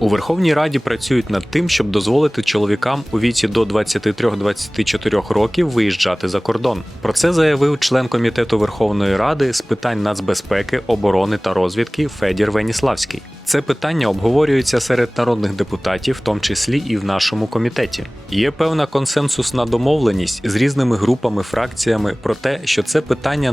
У Верховній Раді працюють над тим, щоб дозволити чоловікам у віці до 23-24 років виїжджати за кордон. Про це заявив член комітету Верховної Ради з питань нацбезпеки, оборони та розвідки Федір Веніславський. Це питання обговорюється серед народних депутатів, в тому числі і в нашому комітеті. Є певна консенсусна домовленість з різними групами, фракціями про те, що це питання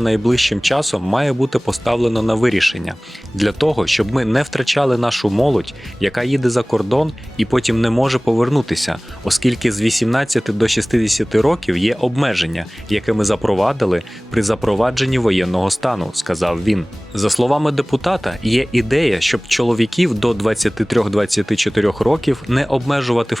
найближчим часом має бути поставлено на вирішення для того, щоб ми не втрачали нашу молодь, яка їде за кордон і потім не може повернутися, оскільки з 18 до 60 років є обмеження, яке ми запровадили при запровадженні воєнного стану, сказав він. За словами депутата, є ідея, щоб чоловіків до 23-24 років не обмежувати в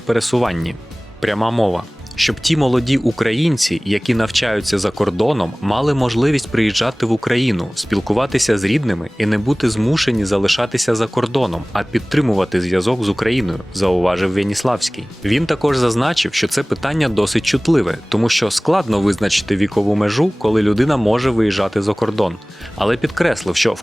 пересуванні. Пряма мова. Щоб ті молоді українці, які навчаються за кордоном, мали можливість приїжджати в Україну, спілкуватися з рідними і не бути змушені залишатися за кордоном, а підтримувати зв'язок з Україною, зауважив Веніславський. Він також зазначив, що це питання досить чутливе, тому що складно визначити вікову межу, коли людина може виїжджати за кордон. Але підкреслив, що в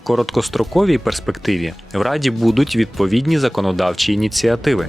короткостроковій перспективі в Раді будуть відповідні законодавчі ініціативи.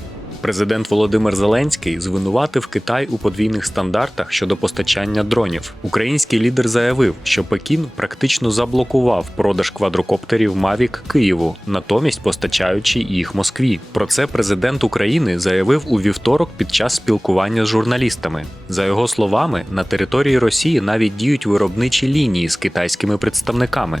Президент Володимир Зеленський звинуватив Китай у подвійних стандартах щодо постачання дронів. Український лідер заявив, що Пекін практично заблокував продаж квадрокоптерів Mavic Києву, натомість постачаючи їх Москві. Про це президент України заявив у вівторок під час спілкування з журналістами. За його словами, на території Росії навіть діють виробничі лінії з китайськими представниками.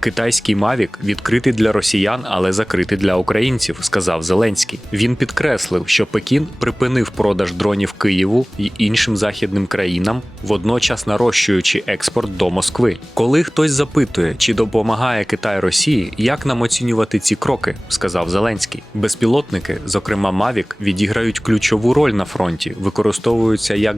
Китайський Mavic відкритий для росіян, але закритий для українців, сказав Зеленський. Він підкреслив, що Пекін припинив продаж дронів Києву і іншим західним країнам, водночас нарощуючи експорт до Москви. Коли хтось запитує, чи допомагає Китай Росії, як нам оцінювати ці кроки, сказав Зеленський. Безпілотники, зокрема Mavic, відіграють ключову роль на фронті, використовуються як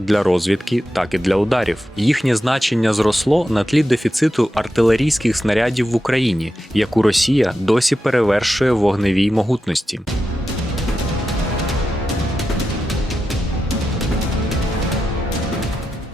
для розвідки, так і для ударів. Їхнє значення зросло на тлі дефіциту артилерійських снарядів в Україні, яку Росія досі перевершує в вогневій могутності.